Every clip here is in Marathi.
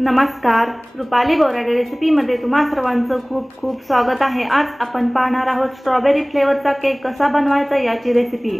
नमस्कार. रुपाली बोराडे रेसिपीमध्ये तुम्हा सर्वांचं खूप खूप स्वागत आहे. आज आपण पाहणार आहोत स्ट्रॉबेरी फ्लेवरचा केक कसा बनवायचा याची रेसिपी.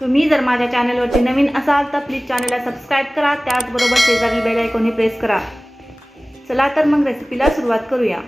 तुम्ही जर माझ्या चॅनलवरती नवीन असाल तर प्लीज चॅनलला सबस्क्राईब करा. त्याचबरोबर शेजारी बेल आयकॉनही प्रेस करा. चला तर मग रेसिपीला सुरुवात करूया.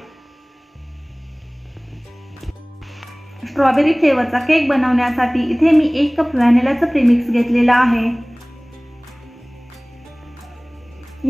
स्ट्रॉबेरी फ्लेवरचा केक बनवण्यासाठी इथे मी एक कप व्हॅनिलाचं प्रीमिक्स घेतलेलं आहे.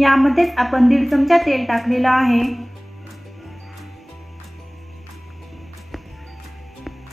यामध्येच आपण दीड चमचा तेल टाकलेलं आहे.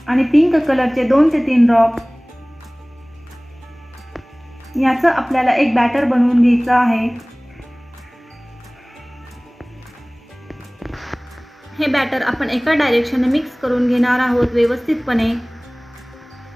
आणि पिंक कलरचे दोन ते तीन ड्रॉप याचं आपल्याला एक बॅटर बनवून घ्यायचं आहे. हे बॅटर आपण एका डायरेक्शनने मिक्स करून घेणार आहोत व्यवस्थितपणे.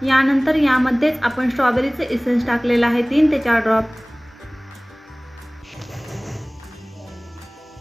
यानंतर यामध्येच आपण स्ट्रॉबेरीचे इसेन्स टाकलेलं आहे तीन ते चार ड्रॉप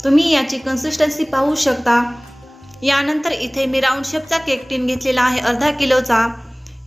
तुम्ही याची कन्सिस्टन्सी पाहू शकता. यानंतर इथे मी राऊंड शेपचा केक टीन घेतलेला आहे अर्धा किलोचा.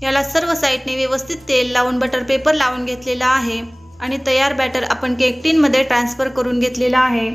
याला सर्व साईडने व्यवस्थित तेल लावून बटर पेपर लावून घेतलेला आहे. आणि तयार बॅटर आपण केक टीनमध्ये ट्रान्सफर करून घेतलेला आहे.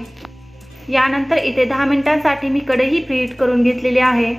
यानंतर इथे दहा मिनिटांसाठी मी कढई प्रीट करून घेतलेली आहे.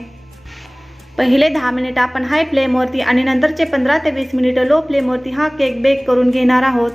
पहिले दहा मिनिट आपण हाय फ्लेमवरती आणि नंतरचे पंधरा ते वीस मिनिटं लो फ्लेमवरती हा केक बेक करून घेणार आहोत.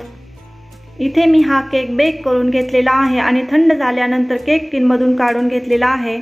इथे मी हा केक बेक करून घेतलेला आहे आणि थंड झाल्यानंतर केक टीनमधून काढून घेतलेला आहे.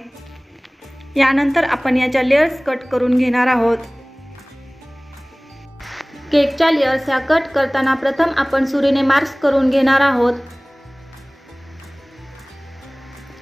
यानंतर आपण याच्या लेअर्स कट करून घेणार आहोत. केकच्या लेअर्स ह्या कट करताना प्रथम आपण सुरीने मार्क्स करून घेणार आहोत.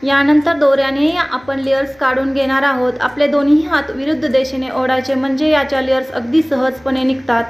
यानंतर दोऱ्याने आपण लेअर्स काढून घेणार आहोत. आपले दोन्ही हात विरुद्ध दिशेने ओढायचे म्हणजे याच्या लेअर्स अगदी सहजपणे निघतात.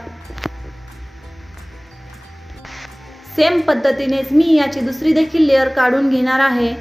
सेम पद्धतीनेच मी याची दुसरी देखील लेअर काढून घेणार आहे.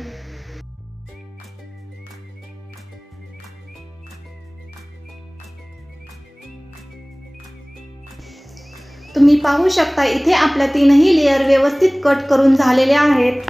तुम्ही पाहू शकता इथे आपल्या तीनही लेअर व्यवस्थित कट करून झालेले आहेत.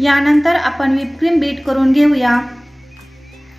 यानंतर आपण विपक्रीम बीट करून घेऊया.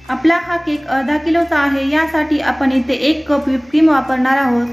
आपला हा केक अर्धा किलोचा आहे यासाठी आपण इथे एक कप विपक्रीम वापरणार आहोत.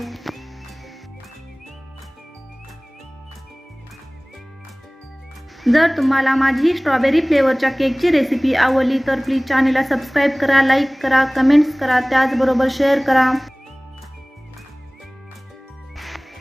जर तुम्हाला माझी स्ट्रॉबेरी फ्लेवरच्या केकची रेसिपी आवडली तर प्लीज चॅनेलला सबस्क्राईब करा लाईक करा कमेंट्स करा त्याचबरोबर शेअर करा.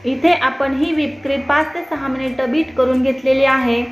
इथे आपण ही विपक्रीम पाच ते सहा मिनिटं बीट करून घेतलेली आहे.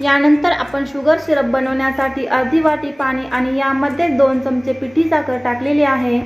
यानंतर आपण शुगर सिरप बनवण्यासाठी अर्धी वाटी पाणी आणि यामध्ये दोन चमचे पिठी साखर टाकलेली आहे.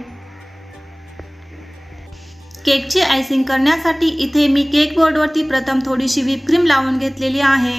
केकची आयसिंग करण्यासाठी इथे मी केक बोर्डवरती प्रथम थोडीशी व्हिपक्रीम लावून घेतलेली आहे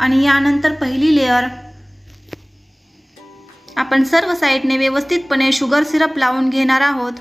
आणि यानंतर पहिली लेअर आपण सर्व साईडने व्यवस्थितपणे शुगर सिरप लावून घेणार आहोत.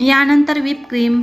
यानंतर व्हिप क्रीम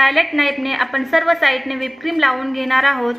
पॅलेट नाईफने आपण सर्व साईडने विपक्रीम लावून घेणार आहोत.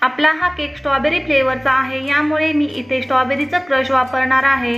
आपला हा केक स्ट्रॉबेरी फ्लेवरचा आहे यामुळे मी इथे स्ट्रॉबेरीचं क्रश वापरणार आहे.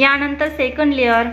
यानंतर सेकंड लेअर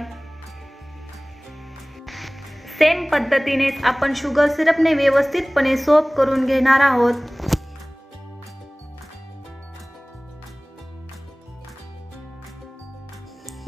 सेम पद्धतीनेच आपण शुगर सिरपने व्यवस्थितपणे सोप करून घेणार आहोत.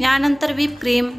यानंतर व्हिप क्रीम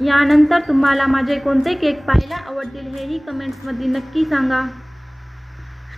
यानंतर तुम्हाला माझे कोणते केक पाहायला आवडतील हेही कमेंट्समध्ये नक्की सांगा.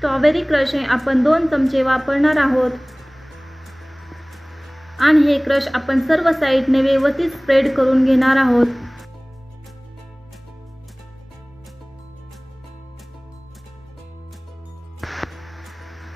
स्ट्रॉबेरी क्रश हे आपण दोन चमचे वापरणार आहोत. आणि हे क्रश आपण सर्व साईडने व्यवस्थित स्प्रेड करून घेणार आहोत.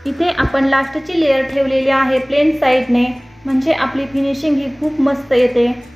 इथे आपण लास्टची लेअर ठेवलेली आहे प्लेन साईडने म्हणजे आपली फिनिशिंग ही खूप मस्त येते.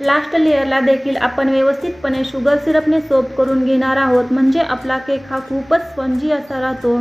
लास्ट लेअरला देखील आपण व्यवस्थितपणे शुगर सिरपने सोप करून घेणार आहोत. म्हणजे आपला केक हा खूपच स्पंजी असा राहतो.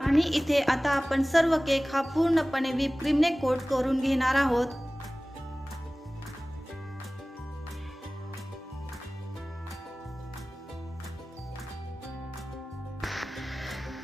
आणि इथे आता आपण सर्व केक हा पूर्णपणे व्हीप क्रीमने कोट करून घेणार आहोत.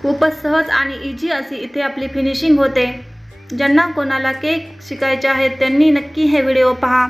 खूपच सहज आणि इझी अशी इथे आपली फिनिशिंग होते. ज्यांना कोणाला केक शिकायचे आहेत त्यांनी नक्की हे व्हिडिओ पहा.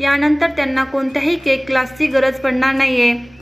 यानंतर त्यांना कोणत्याही केक क्लासची गरज पडणार नाही आहे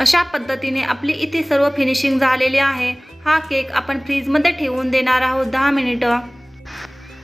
अशा पद्धतीने आपली इथे सर्व फिनिशिंग झालेली आहे. हा केक आपण फ्रीजमध्ये ठेवून देणार आहोत दहा मिनिटं.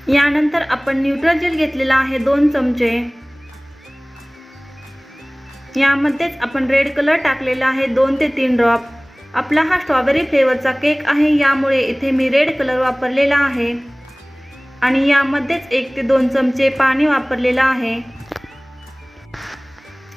यानंतर आपण न्यूट्रल जेल घेतलेला आहे दोन चमचे. यामध्येच आपण रेड कलर टाकलेला आहे दोन ते तीन ड्रॉप. आपला हा स्ट्रॉबेरी फ्लेवरचा केक आहे यामुळे इथे मी रेड कलर वापरलेला आहे. आणि यामध्येच एक ते दोन चमचे पाणी वापरलेलं आहे.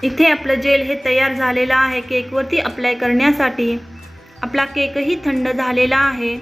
इथे आपलं जेल हे तयार झालेलं आहे केकवरती अप्लाय करण्यासाठी. आपला केकही थंड झालेला आहे.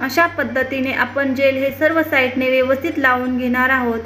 अशा पद्धतीने आपण जेल हे सर्व साईडने व्यवस्थित लावून घेणार आहोत.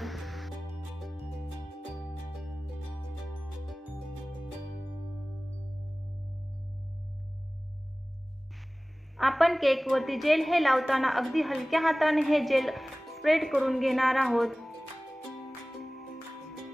आपण केकवरती जेल हे लावताना अगदी हलक्या हाताने हे जेल स्प्रेड करून घेणार आहोत.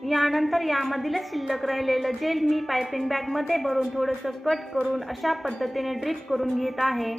यानंतर यामधील शिल्लक राहिलेलं जेल मी पायपिंग बॅगमध्ये भरून थोडंसं कट करून अशा पद्धतीने ड्रिप करून घेत आहे.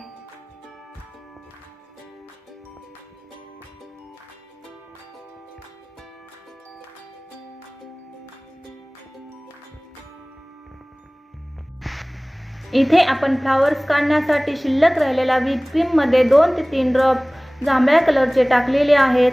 इथे आपण फ्लावर्स काढण्यासाठी शिल्लक राहिलेल्या व्हीप क्रीममध्ये दोन ते तीन ड्रॉप जांभळ्या कलरचे टाकलेले आहेत.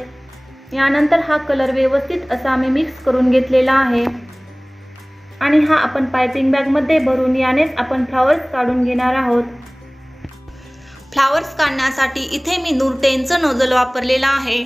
यानंतर हा कलर व्यवस्थित असा मी मिक्स करून घेतलेला आहे. आणि हा आपण पायपिंग बॅगमध्ये भरून यानेच आपण फ्लावर्स काढून घेणार आहोत. फ्लावर्स काढण्यासाठी इथे मी नूरटेनचं नोझल वापरलेलं आहे.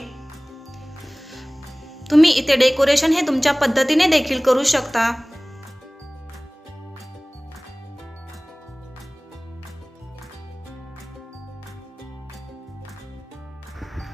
तुम्ही इथे डेकोरेशन हे तुमच्या पद्धतीने देखील करू शकता.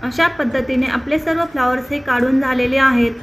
अशा पद्धतीने आपले सर्व फ्लावर्स हे काढून झालेले आहेत.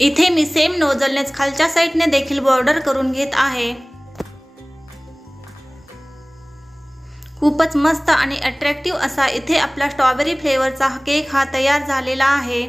इथे मी सेम नोजलनेच खालच्या साईडने देखील बॉर्डर करून घेत आहे. खूपच मस्त आणि अट्रॅक्टिव्ह असा इथे आपला स्ट्रॉबेरी फ्लेवरचा केक हा तयार झालेला आहे.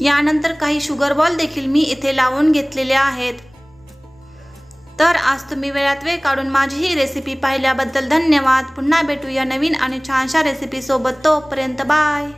यानंतर काही शुगर बॉल देखील मी इथे लावून घेतलेले आहेत. तर आज तुम्ही वेळात वेळ काढून माझी ही रेसिपी पाहिल्याबद्दल धन्यवाद. पुन्हा भेटूया नवीन आणि छानशा रेसिपीसोबत तोपर्यंत बाय